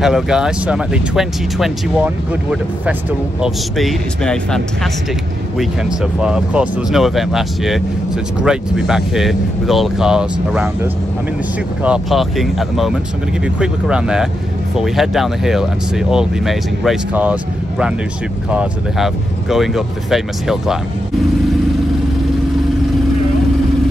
Hello guys, so I'm at the 2021 Goodwood Festival of Speed. It's been a fantastic weekend so far. Of course, there was no event last year, so it's great to be back here with all the cars around us. I'm in the supercar parking at the moment, so I'm going to give you a quick look around there before we head down the hill and see all the amazing race cars, brand new supercars that they have going up the famous hill climb.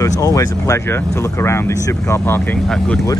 So it's always a pleasure to look around the supercar parking at Goodwood.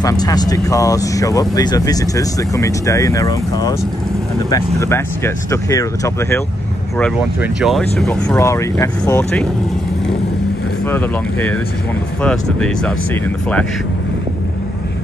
Fantastic cars show up. These are visitors that come each day in their own cars and the best of the best get stuck here at the top of the hill for everyone to enjoy. So we've got Ferrari F40. And further along here, this is one of the first of these that I've seen in the flesh.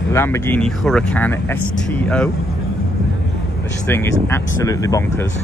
Lamborghini Huracan STO. This thing is absolutely bonkers.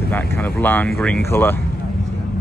With that kind of lime green colour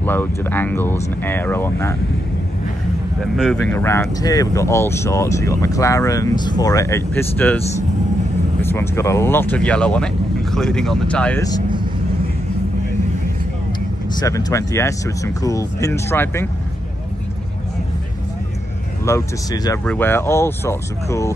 loads of angles and aero on that. Then moving around here, we've got all sorts. You've got McLarens, 488 Pistas. This one's got a lot of yellow on it, including on the tyres. 720S with some cool pinstriping. Lotuses everywhere, all sorts of cool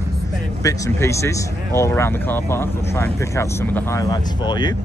bits and pieces all around the car park. We'll try and pick out some of the highlights for you.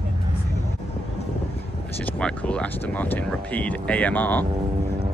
This is quite cool, Aston Martin Rapide AMR.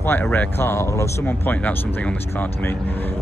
Quite a rare car, although someone pointed out something on this car to me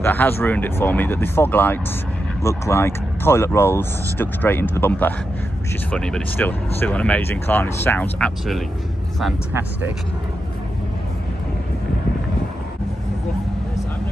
that has ruined it for me, that the fog lights look like toilet rolls stuck straight into the bumper, which is funny, but it's still, still an amazing car and it sounds absolutely fantastic.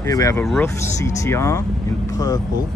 Here we have a RUF CTR in purple,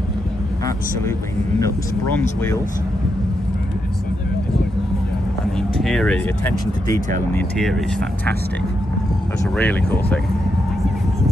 absolutely nuts, bronze wheels interior, attention to detail on the interior is fantastic. That's a really cool thing.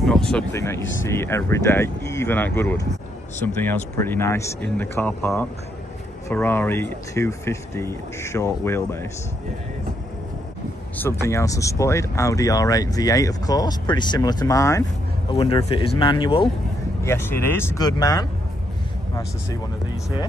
Not something that you see every day, even at Goodwood. Something else pretty nice in the car park. Ferrari 250 short wheelbase. Something else I've spotted, Audi R8 V8 of course, pretty similar to mine. I wonder if it is manual. Yes it is, good man. Nice to see one of these here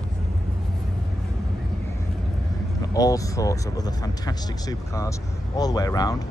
all sorts of other fantastic supercars all the way around.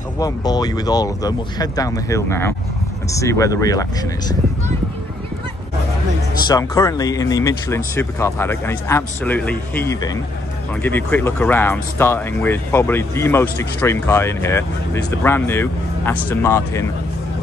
I won't bore you with all of them. We'll head down the hill now and see where the real action is. So I'm currently in the Michelin supercar paddock and it's absolutely heaving. I'll give you a quick look around, starting with probably the most extreme car in here. Is the brand new Aston Martin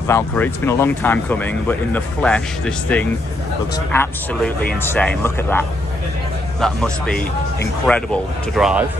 Valkyrie. It's been a long time coming, but in the flesh, this thing looks absolutely insane. Look at that that must be incredible to drive.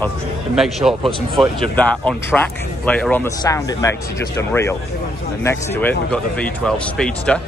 I'll make sure to put some footage of that on track later on. The sound it makes is just unreal. And next to it, we've got the V12 Speedster,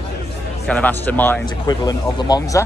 kind of Aston Martin's equivalent of the Monza.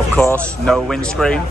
Of course, no windscreen.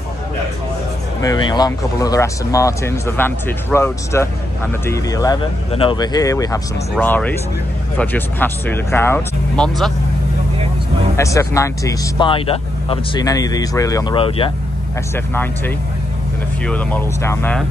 Moving along, a couple of other Aston Martins, the Vantage Roadster and the DB11. Then over here, we have some Ferraris. If I just pass through the crowd. Monza, SF90 Spider. I Haven't seen any of these really on the road yet. SF90 and a few of the models down there.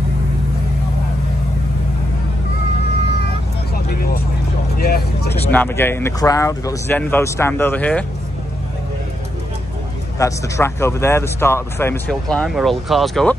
Just navigating the crowd. We've got the Zenvo stand over here. That's the track over there, the start of the famous hill climb where all the cars go up.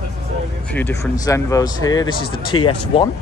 A few different Zenvos here. This is the TS1.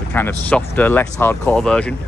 The kind of softer, less hardcore version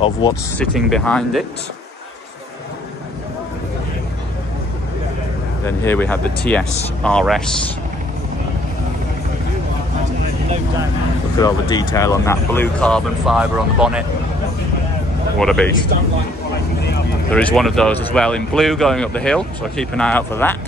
of what's sitting behind it. Then here we have the TS RS. Look at all the detail on that blue carbon fibre on the bonnet. What a beast. There is one of those as well in blue going up the hill, so keep an eye out for that.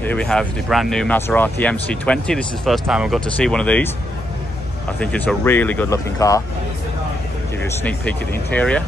Here we have the brand new Maserati MC20. This is the first time I've got to see one of these. I think it's a really good looking car. You a sneak peek at the interior.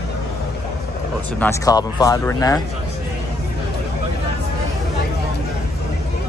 Lots of nice carbon fibre in there.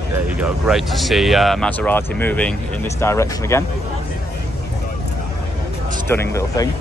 There you go, great to see uh, Maserati moving in this direction again. Stunning little thing.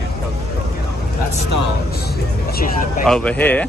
That starts. Over here,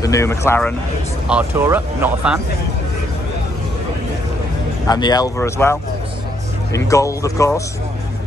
the new McLaren Artura, not a fan. And the Elva as well, in gold of course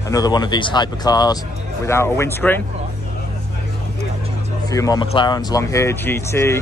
another one of these hypercars without a windscreen. A few more McLarens along here, GT,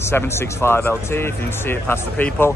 765 LT, if you can see it past the people.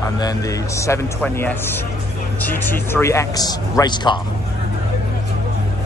And then the 720S GT3X race car.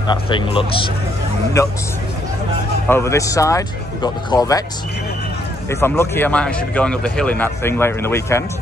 That thing looks nuts. Over this side, we've got the Corvette. If I'm lucky, I might actually be going up the hill in that thing later in the weekend.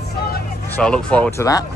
So I look forward to that.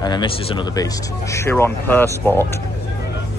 And then this is another beast. Chiron Pur Sport.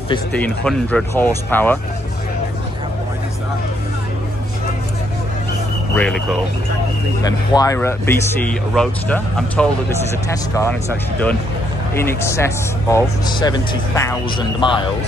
1500 horsepower. Really cool. Then Huayra BC Roadster. I'm told that this is a test car and it's actually done in excess of 70,000 miles,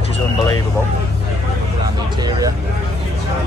which is unbelievable. And interior,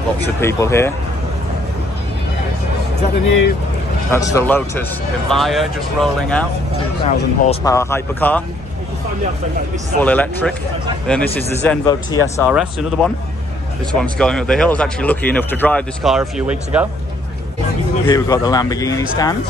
lots of people here. Is that the new? That's the Lotus Evija just rolling out, 2,000 horsepower hypercar, full electric. Then this is the Zenvo TSRS, another one. This one's going up the hill. I was actually lucky enough to drive this car a few weeks ago. Here we've got the Lamborghini stand.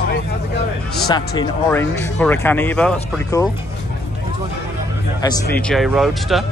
Satin orange Huracan Evo, that's pretty cool. SVJ Roadster.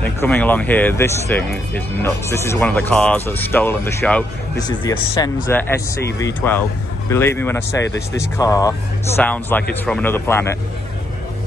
Then coming along here, this thing is nuts. This is one of the cars that's stolen the show. This is the Essenza SCV12. Believe me when I say this, this car sounds like it's from another planet.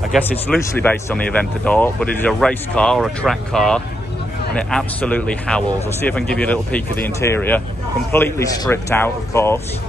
I guess it's loosely based on the Aventador, but it is a race car or a track car, and it absolutely howls. I'll see if I can give you a little peek of the interior. Completely stripped out, of course. You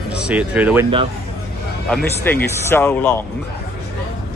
can just see it through the window. And this thing is so long,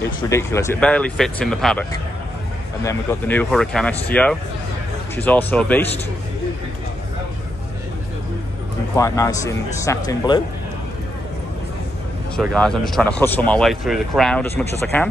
it's ridiculous. It barely fits in the paddock. And then we've got the new Huracan STO, which is also a beast. And quite nice in satin blue. So guys, I'm just trying to hustle my way through the crowd as much as I can.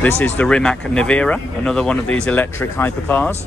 This is the Rimac Nevera, another one of these electric hypercars.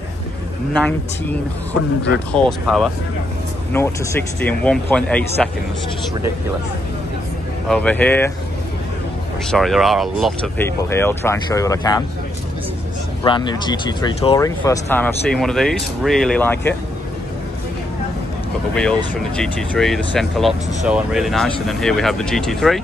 1900 horsepower, 0 to 60 in 1.8 seconds, just ridiculous. Over here, oh, sorry, there are a lot of people here. I'll try and show you what I can. Brand new GT3 Touring, first time I've seen one of these, really like it. Got the wheels from the GT3, the centre locks and so on, really nice. And then here we have the GT3.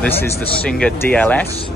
This is the Singer DLS.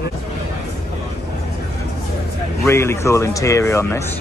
Really cool interior on this.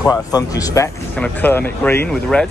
Quite a funky spec, kind of Kermit green with red.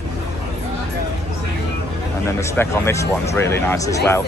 And then the spec on this one's really nice as well.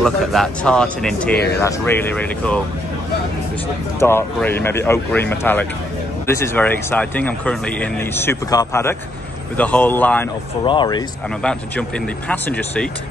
Look at that tartan interior, that's really, really cool this dark green, maybe oak green metallic. This is very exciting. I'm currently in the supercar paddock with a whole line of Ferraris. I'm about to jump in the passenger seat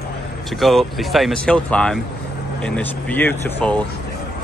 to go up the famous hill climb in this beautiful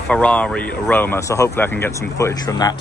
Ferrari Roma. So hopefully I can get some footage from that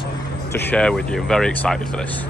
to share with you. I'm very excited for this.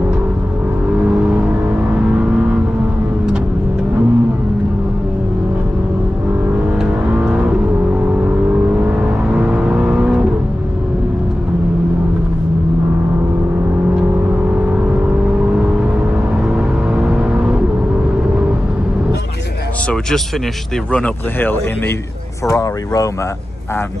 Just finished the run up the hill in the Ferrari Roma and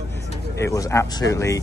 it was absolutely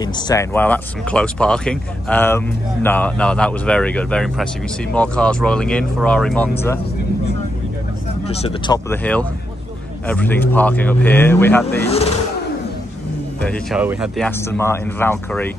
insane. Wow, that's some close parking. Um, no, no, that was very good, very impressive. You see more cars rolling in, Ferrari Monza, just at the top of the hill. Everything's parking up here. We had the, there you go, we had the Aston Martin Valkyrie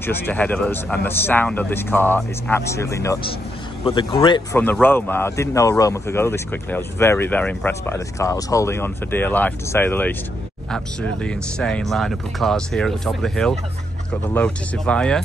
just ahead of us and the sound of this car is absolutely nuts. But the grip from the Roma, I didn't know a Roma could go this quickly. I was very, very impressed by this car. I was holding on for dear life, to say the least. Absolutely insane lineup of cars here at the top of the hill. We've got the Lotus Evija,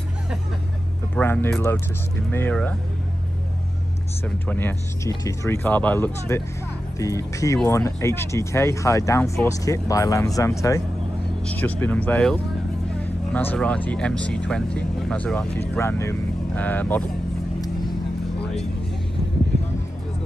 the brand new Lotus Emira, 720S GT3 car by the looks of it, the P1 HDK high downforce kit by Lanzante. It's just been unveiled. Maserati MC20, Maserati's brand new uh, model.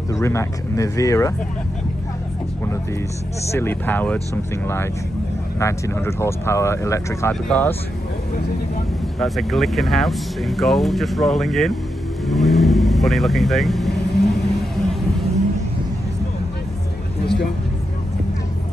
The Rimac Nevera, one of these silly powered, something like 1900 horsepower electric hypercars. That's a Glickenhaus in gold just rolling in. Funny looking thing. Let's go.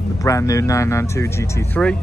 The brand new 992 GT3.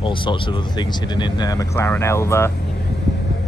All sorts of other things hidden in there. McLaren Elva.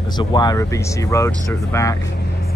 There's a Huayra BC Roadster at the back.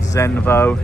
Zenvo.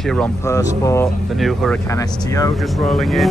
Chiron Pur Sport. The new Huracan STO just rolling in.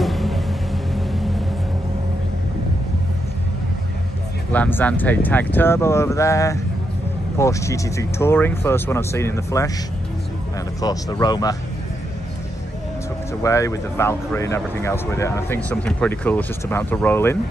Lanzante Tag Turbo over there. Porsche GT3 Touring, first one I've seen in the flesh. And of course the Roma tucked away with the Valkyrie and everything else with it. And I think something pretty cool is just about to roll in.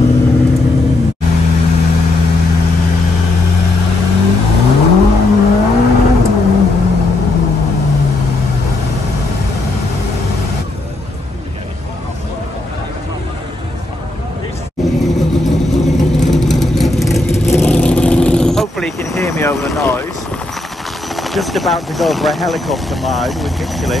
About to go for a helicopter ride with Michelin.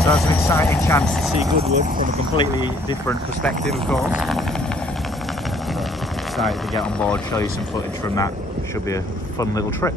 So that's an exciting chance to see Goodwood from a completely different perspective, of course. Excited to get on board, show you some footage from that. Should be a fun little trip.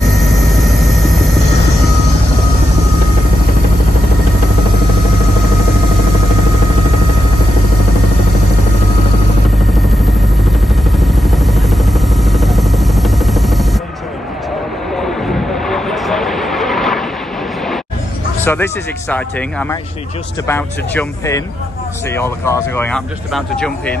So this is exciting. I'm actually just about to jump in. See all the cars are going. I'm just about to jump in.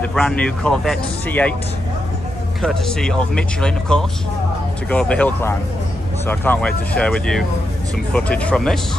The brand new Corvette C8, courtesy of Michelin, of course, to go up the hill climb. So I can't wait to share with you some footage from this.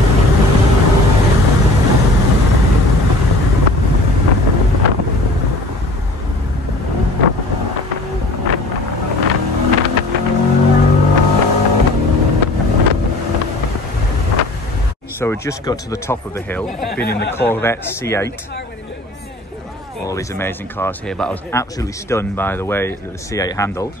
Just got to the top of the hill, been in the Corvette C8. All these amazing cars here, but I was absolutely stunned by the way that the C8 handled.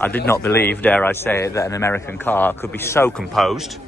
I did not believe, dare I say it, that an American car could be so composed.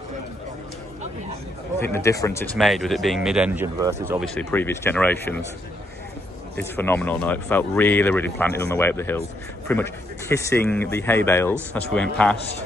I think the difference it's made with it being mid-engine versus obviously previous generations is phenomenal now. It felt really, really planted on the way up the hills. Pretty much kissing the hay bales as we went past,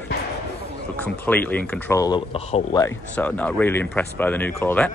completely in control the whole way. So no, really impressed by the new Corvette.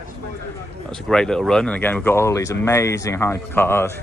That was a great little run. And again, we've got all these amazing hypercars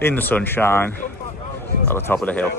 in the sunshine at the top of the hill.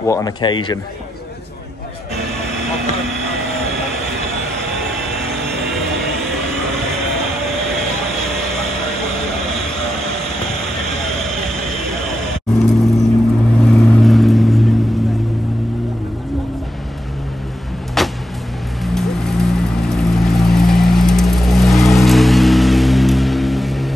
What an occasion.